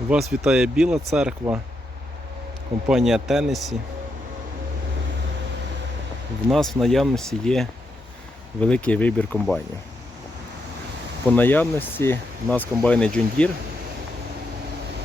Вас вітає Біла церква, компанія Теннесі. В нас в наявності є великий вибір комбайнів. По наявності в нас комбайни Deere.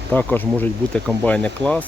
Також можуть бути комбайни клас,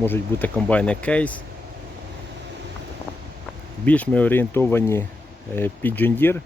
можуть бути комбайни кейс. Більш ми орієнтовані е, під Deere,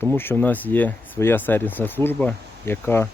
тому що в нас є своя сервісна служба, яка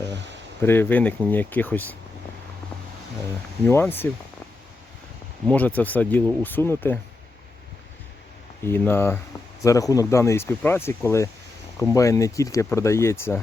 е, при виникненні якихось е, нюансів може це все діло усунути. І на, за рахунок даної співпраці, коли комбайн не тільки продається,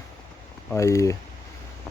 а й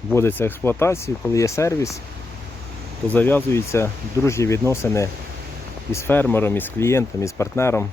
вводиться в експлуатацію, коли є сервіс, то зав'язуються дружні відносини із фермером, із клієнтом, із партнером.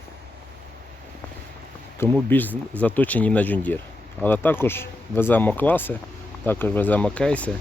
Тому більш заточені на Deere. Але також веземо класи, також веземо кейси.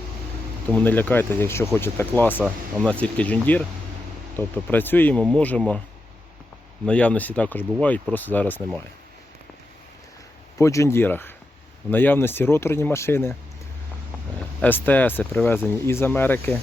Тому не лякайтеся, якщо хочете класа, а в нас тільки Deere. Тобто працюємо, можемо. Наявності також бувають, просто зараз немає. По джундірах. В наявності роторні машини. СТС привезені із Америки.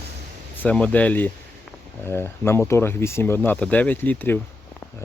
Це моделі е, на моторах 8,1 та 9 літрів,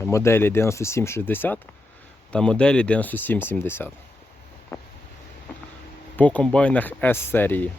е, моделі 9760 та моделі 9770. По комбайнах S-серії.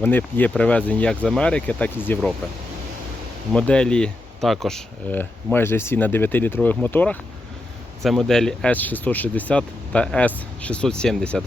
Вони є привезені як з Америки, так і з Європи. Моделі також е, майже всі на 9-літрових моторах. Це моделі S660 та S670.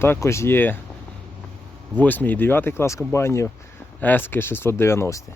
Також є 8 і 9 клас комбайнів S 690.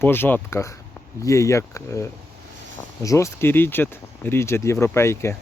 По жатках є як е, жорсткий ріджет, ріджет європейки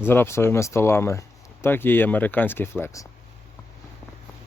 з рапсовими столами, так і американський флекс.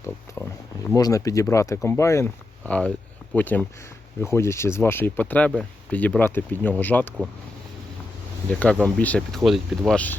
Тобто можна підібрати комбайн, а потім, виходячи з вашої потреби, підібрати під нього жатку, яка вам більше підходить під ваш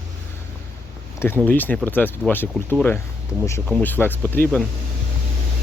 технологічний процес, під ваші культури, тому що комусь флекс потрібен,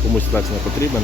комусь флекс не потрібен.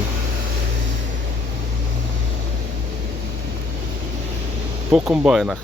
По комбайнах.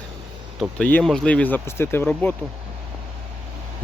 Тобто є можливість запустити в роботу,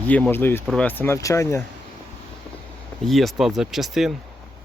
є можливість провести навчання, є склад запчастин,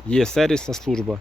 є сервісна служба.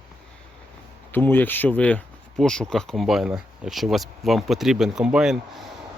Тому якщо ви в пошуках комбайна, якщо вас, вам потрібен комбайн,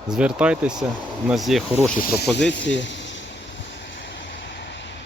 звертайтеся, у нас є хороші пропозиції.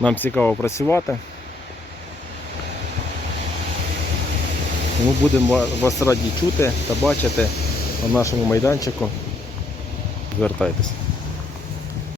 Нам цікаво працювати. Ми будемо вас раді чути та бачити на нашому майданчику. Звертайтеся.